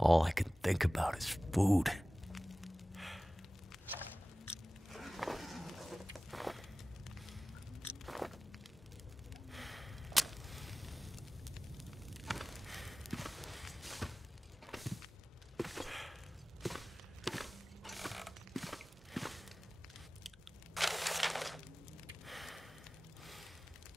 All I can think about is food.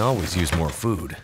Always use more food.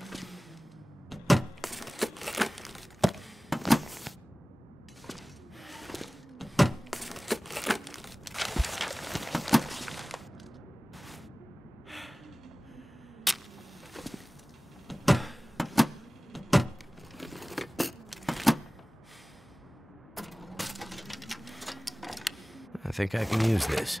Think I can use this.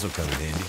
This'll come in handy.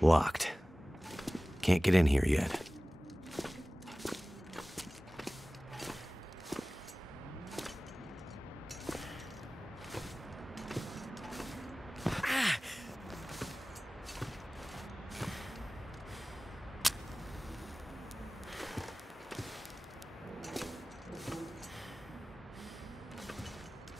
Locked. Can't get in here yet.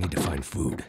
Need to find food.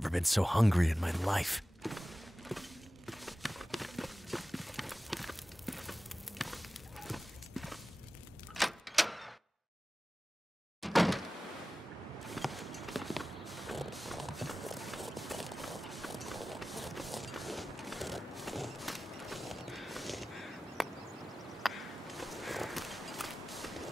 Never been so hungry in my life.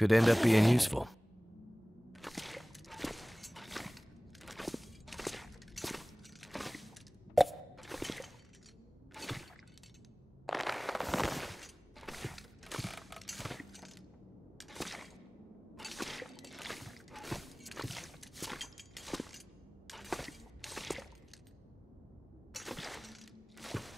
Could end up being useful.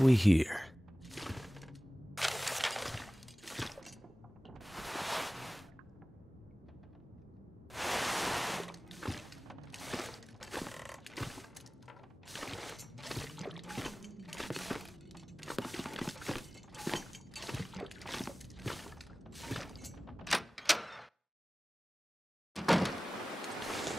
We here?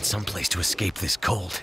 Find some place to escape this cold.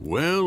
Well,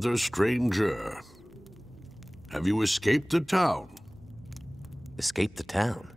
another stranger. Have you escaped the town? Escaped the town?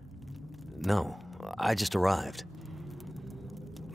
No, I just arrived.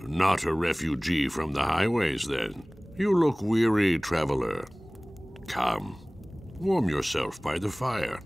Not a refugee from the highways, then. You look weary, traveler. Come, warm yourself by the fire.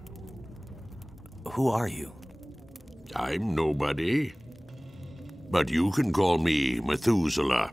Who are you? I'm nobody. But you can call me Methuselah.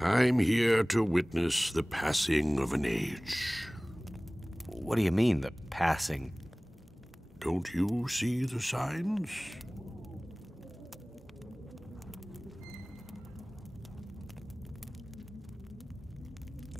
I'm here to witness the passing of an age. What do you mean, the passing? Don't you see the signs?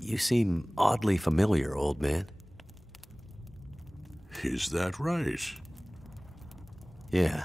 You seem oddly familiar, old man. Is that right? Yeah.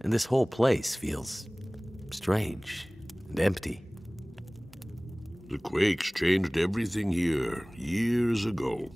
And this whole place feels strange and empty. The quakes changed everything here years ago.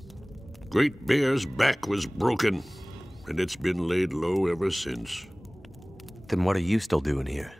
Great Bear's back was broken, and it's been laid low ever since. Then what are you still doing here?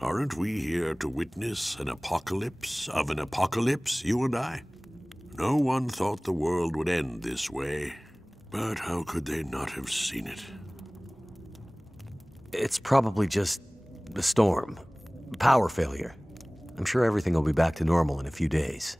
Aren't we here to witness an apocalypse of an apocalypse, you and I? No one thought the world would end this way, but how could they not have seen it? It's probably just the storm, power failure. I'm sure everything will be back to normal in a few days.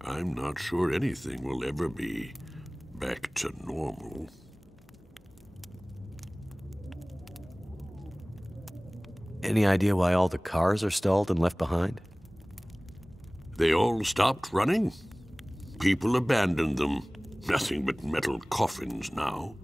I'm not sure anything will ever be back to normal. Any idea why all the cars are stalled and left behind? They all stopped running. People abandoned them. Nothing but metal coffins now.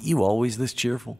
You always this cheerful?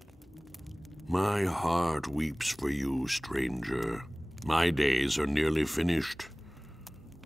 My heart weeps for you, stranger. My days are nearly finished.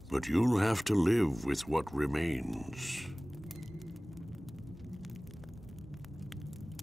But you'll have to live with what remains.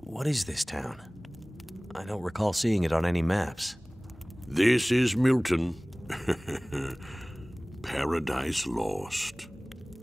What is this town? I don't recall seeing it on any maps. This is Milton. Paradise Lost.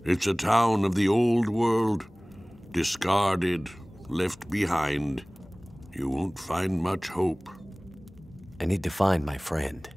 It's a town of the old world, discarded, left behind. You won't find much hope. I need to find my friend.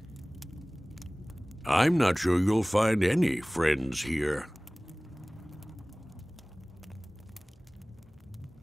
I'm not sure you'll find any friends here.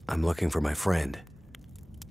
I'm looking for my friend.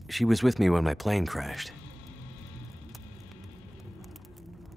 She was with me when my plane crashed.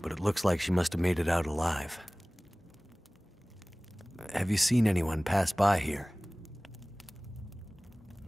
But it looks like she must have made it out alive. Have you seen anyone pass by here?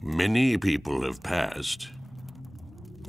Many people have passed.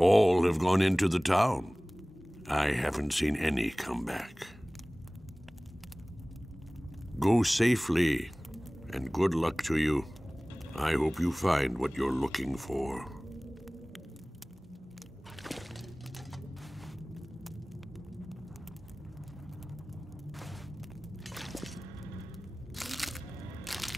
All have gone into the town. I haven't seen any come back. Go safely, and good luck to you. I hope you find what you're looking for.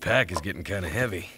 Pack is getting kind of heavy.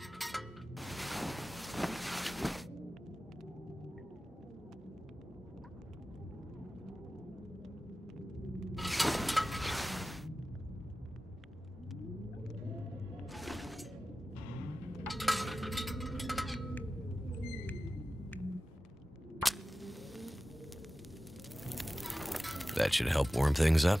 That should help warm things up.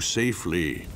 Safely,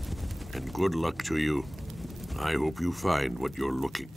and good luck to you. I hope you find what you're looking.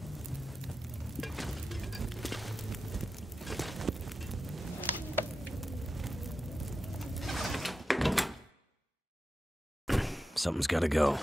Something's gotta go.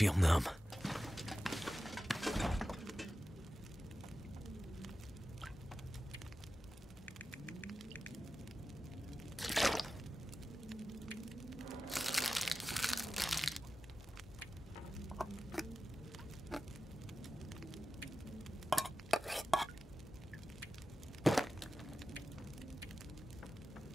feel numb.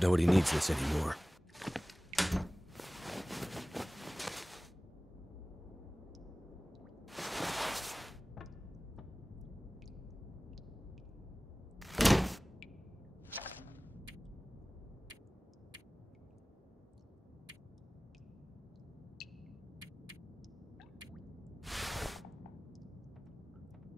Nobody needs this anymore.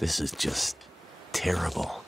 This is just terrible.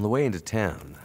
On the way into town,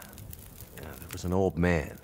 yeah, there was an old man.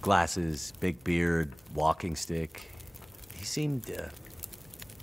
Glasses, big beard, walking stick. He seemed uh,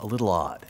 a little odd.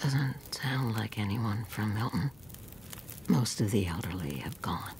Doesn't sound like anyone from Milton. Most of the elderly have gone.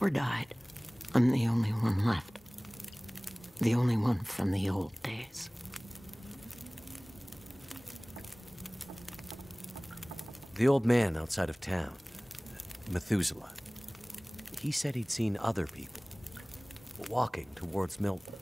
Or died. I'm the only one left. The only one from the old days. The old man outside of town, Methuselah, he said he'd seen other people walking towards Milton.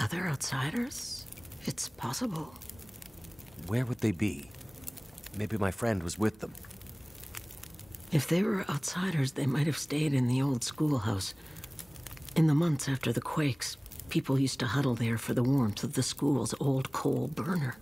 Other outsiders? It's possible. Where would they be? Maybe my friend was with them. If they were outsiders, they might have stayed in the old schoolhouse. In the months after the quakes, people used to huddle there for the warmth of the school's old coal burner.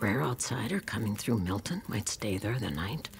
Rare outsider coming through Milton might stay there the night.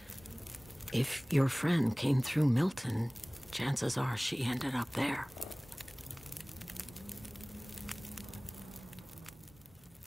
If your friend came through Milton, chances are she ended up there.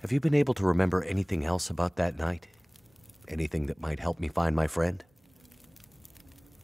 Have you been able to remember anything else about that night? Anything that might help me find my friend?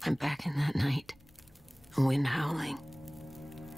I'm back in that night. Wind howling.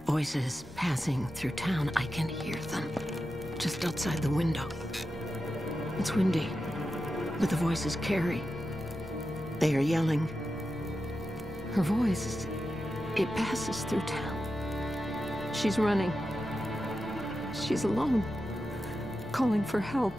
Voices passing through town. I can hear them. Just outside the window. It's windy, but the voices carry. They are yelling. Her voice, it passes through town. She's running. She's alone, calling for help.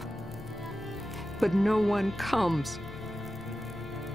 But no one comes.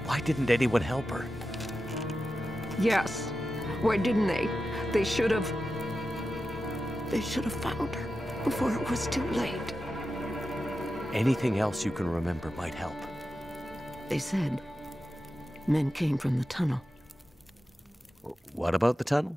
Why didn't anyone help her? Yes. Why didn't they? They should have. They should have found her before it was too late. Anything else you can remember might help. They said men came from the tunnel. What about the tunnel?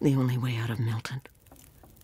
The only way out of Milton.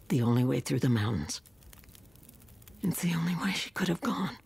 The only way through the mountains. It's the only way she could have gone.